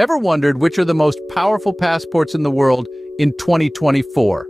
Ever wondered which are the most powerful passports in the world in 2024?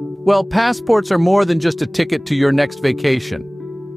Well, passports are more than just a ticket to your next vacation.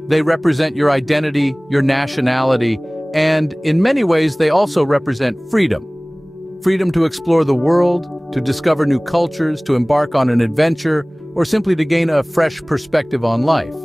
They represent your identity, your nationality, and in many ways they also represent freedom. Freedom to explore the world, to discover new cultures, to embark on an adventure, or simply to gain a fresh perspective on life.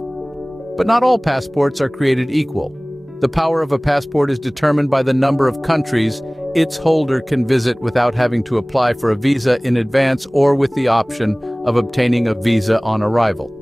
But not all passports are created equal. The power of a passport is determined by the number of countries its holder can visit without having to apply for a visa in advance or with the option of obtaining a visa on arrival.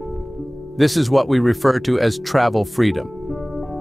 This is what we refer to as travel freedom.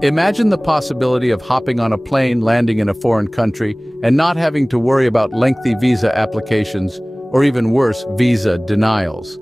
Imagine the possibility of hopping on a plane landing in a foreign country and not having to worry about lengthy visa applications or even worse, visa denials.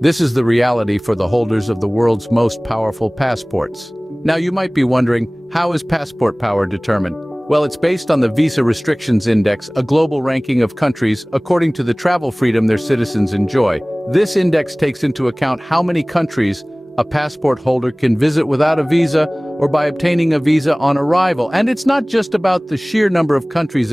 This is the reality for the holders of the world's most powerful passports. Now you might be wondering, how is passport power determined? Well, it's based on the Visa Restrictions Index, a global ranking of countries according to the travel freedom their citizens enjoy. This index takes into account how many countries a passport holder can visit without a visa or by obtaining a visa on arrival. And it's not just about the sheer number of countries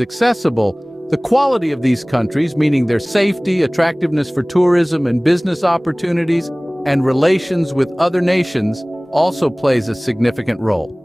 accessible, the quality of these countries, meaning their safety, attractiveness for tourism and business opportunities, and relations with other nations also plays a significant role.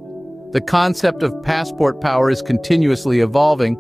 The concept of passport power is continuously evolving,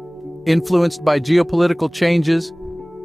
influenced by geopolitical changes,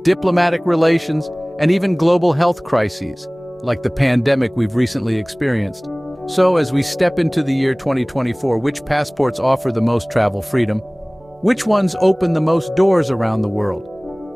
diplomatic relations, and even global health crises, like the pandemic we've recently experienced. So as we step into the year 2024, which passports offer the most travel freedom? Which ones open the most doors around the world?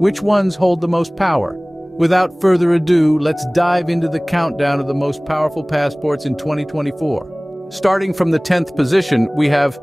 Which ones hold the most power? Without further ado, let's dive into the countdown of the most powerful passports in 2024. Starting from the 10th position, we have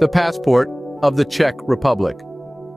the passport of the Czech Republic.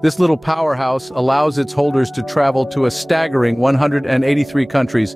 This little powerhouse allows its holders to travel to a staggering 183 countries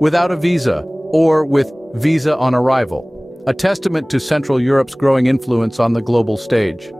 without a visa or with visa on arrival, a testament to Central Europe's growing influence on the global stage.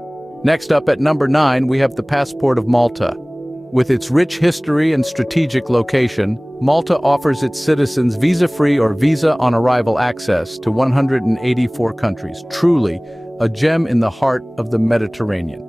Next up at number 9 we have the passport of Malta. With its rich history and strategic location, Malta offers its citizens visa-free or visa-on-arrival access to 184 countries, truly a gem in the heart of the Mediterranean.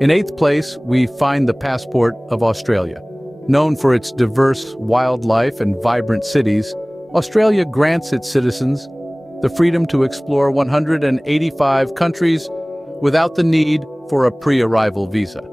In eighth place, we find the passport of Australia. Known for its diverse wildlife and vibrant cities, Australia grants its citizens the freedom to explore 185 countries without the need for a pre-arrival visa.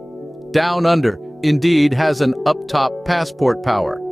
Down Under, indeed, has an up-top passport power.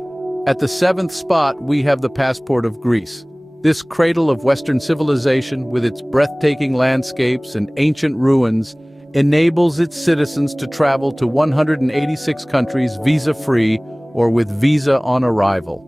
At the seventh spot, we have the passport of Greece. This cradle of Western civilization, with its breathtaking landscapes and ancient ruins, enables its citizens to travel to 186 countries visa-free or with visa on arrival.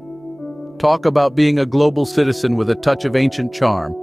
Talk about being a global citizen with a touch of ancient charm.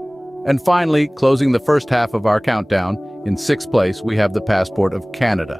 And finally, closing the first half of our countdown, in sixth place we have the passport of Canada.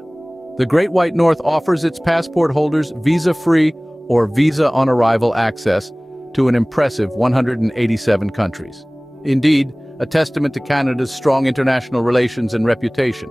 The Great White North offers its passport holders visa-free or visa-on-arrival access to an impressive 187 countries. Indeed, a testament to Canada's strong international relations and reputation.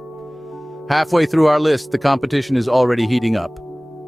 Halfway through our list, the competition is already heating up.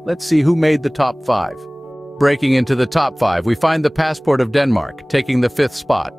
Let's see who made the top five. Breaking into the top five, we find the passport of Denmark, taking the fifth spot.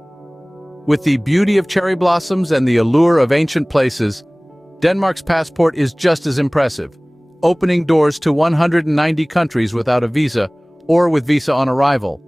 With the beauty of cherry blossoms and the allure of ancient places, Denmark's passport is just as impressive, opening doors to 190 countries without a visa or with visa on arrival.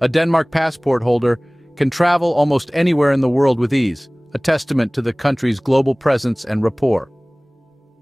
A Denmark passport holder can travel almost anywhere in the world with ease, a testament to the country's global presence and rapport.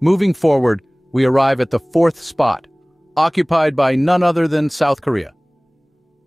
Moving forward, we arrive at the fourth spot, occupied by none other than South Korea.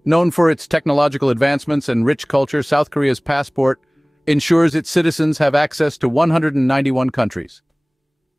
Known for its technological advancements and rich culture, South Korea's passport ensures its citizens have access to 191 countries.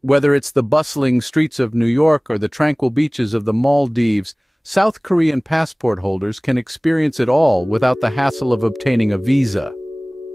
Whether it's the bustling streets of New York or the tranquil beaches of the Maldives, South Korean passport holders can experience it all without the hassle of obtaining a visa.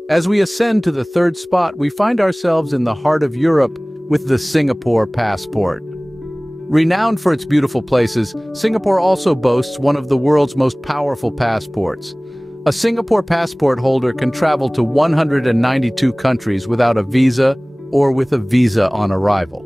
As we ascend to the third spot, we find ourselves in the heart of Europe with the Singapore passport. Renowned for its beautiful places, Singapore also boasts one of the world's most powerful passports. A Singapore passport holder can travel to 192 countries without a visa or with a visa on arrival.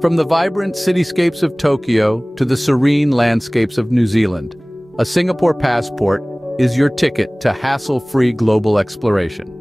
From the vibrant cityscapes of Tokyo to the serene landscapes of New Zealand, a Singapore passport is your ticket to hassle-free global exploration.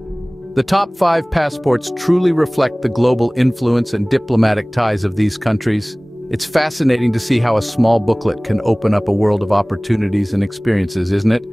The top five passports truly reflect the global influence and diplomatic ties of these countries. It's fascinating to see how a small booklet can open up a world of opportunities and experiences, isn't it?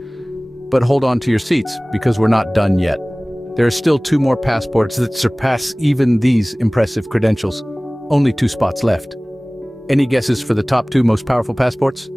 But hold on to your seats, because we're not done yet. There are still two more passports that surpass even these impressive credentials. Only two spots left. Any guesses for the top two most powerful passports?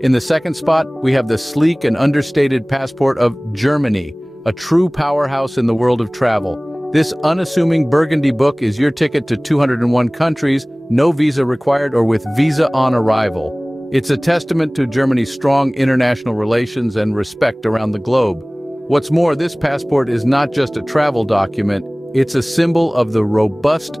In the second spot, we have the sleek and understated passport of Germany, a true powerhouse in the world of travel. This unassuming burgundy book is your ticket to 201 countries, no visa required or with visa on arrival. It's a testament to Germany's strong international relations and respect around the globe. What's more, this passport is not just a travel document, it's a symbol of the robust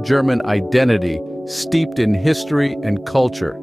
German identity, steeped in history and culture.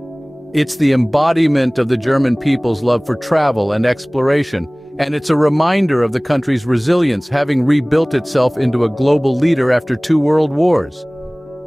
It's the embodiment of the German people's love for travel and exploration, and it's a reminder of the country's resilience, having rebuilt itself into a global leader after two world wars.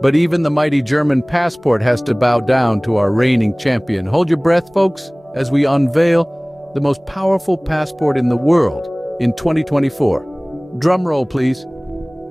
But even the mighty German passport has to bow down to our reigning champion. Hold your breath, folks, as we unveil the most powerful passport in the world in 2024. Drum roll, please.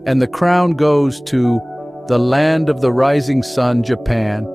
And the crown goes to the land of the rising sun, Japan,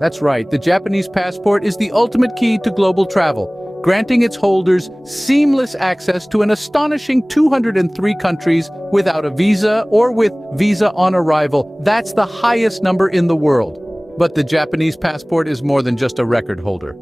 that's right, the Japanese passport is the ultimate key to global travel, granting its holders seamless access to an astonishing 203 countries without a visa or with visa on arrival. That's the highest number in the world. But the Japanese passport is more than just a record holder.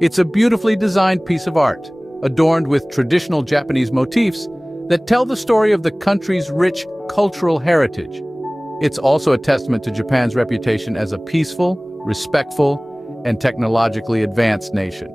It's a beautifully designed piece of art, adorned with traditional Japanese motifs that tell the story of the country's rich cultural heritage. It's also a testament to Japan's reputation as a peaceful, respectful, and technologically advanced nation.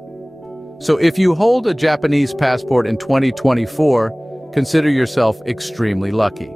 So if you hold a Japanese passport in 2024, consider yourself extremely lucky.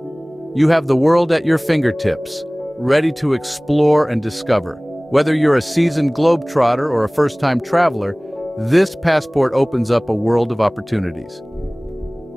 You have the world at your fingertips, ready to explore and discover. Whether you're a seasoned globetrotter or a first-time traveler, this passport opens up a world of opportunities.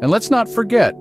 And let's not forget,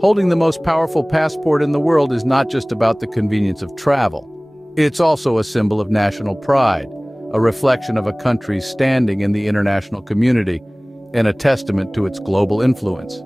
holding the most powerful passport in the world is not just about the convenience of travel. It's also a symbol of national pride, a reflection of a country's standing in the international community, and a testament to its global influence.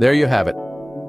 There you have it,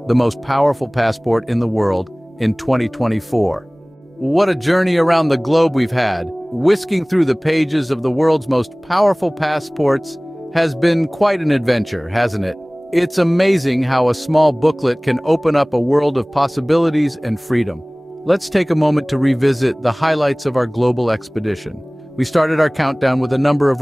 the most powerful passport in the world in 2024. What a journey around the globe we've had. Whisking through the pages of the world's most powerful passports has been quite an adventure, hasn't it? It's amazing how a small booklet can open up a world of possibilities and freedom. Let's take a moment to revisit the highlights of our global expedition. We started our countdown with a number of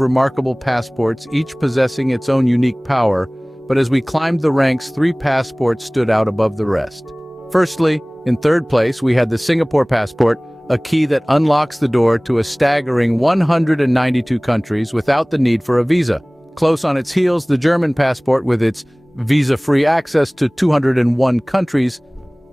remarkable passports, each possessing its own unique power, but as we climbed the ranks, three passports stood out above the rest. Firstly, in third place, we had the Singapore passport, a key that unlocks the door to a staggering 192 countries without the need for a visa. Close on its heels, the German passport with its visa-free access to 201 countries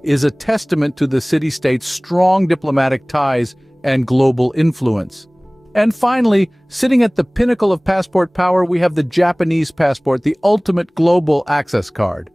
is a testament to the city-state's strong diplomatic ties and global influence. And finally, sitting at the pinnacle of passport power, we have the Japanese passport, the ultimate global access card.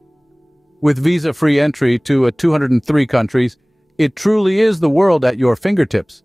With visa-free entry to a 203 countries, it truly is the world at your fingertips.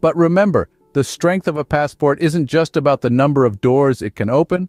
But remember, the strength of a passport isn't just about the number of doors it can open,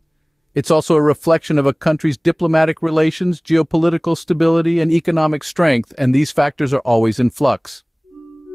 it's also a reflection of a country's diplomatic relations, geopolitical stability, and economic strength, and these factors are always in flux.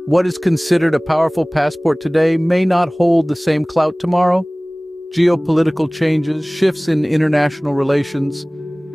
What is considered a powerful passport today may not hold the same clout tomorrow. Geopolitical changes, shifts in international relations,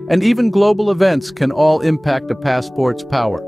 and even global events can all impact a passport's power.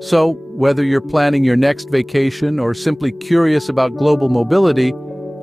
So, whether you're planning your next vacation or simply curious about global mobility,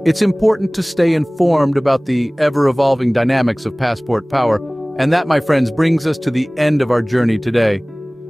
it's important to stay informed about the ever-evolving dynamics of passport power, and that, my friends, brings us to the end of our journey today.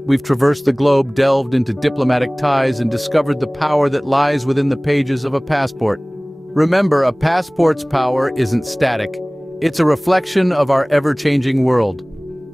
We've traversed the globe, delved into diplomatic ties, and discovered the power that lies within the pages of a passport. Remember, a passport's power isn't static. It's a reflection of our ever-changing world.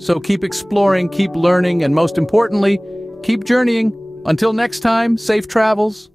So keep exploring, keep learning, and most importantly, keep journeying. Until next time, safe travels.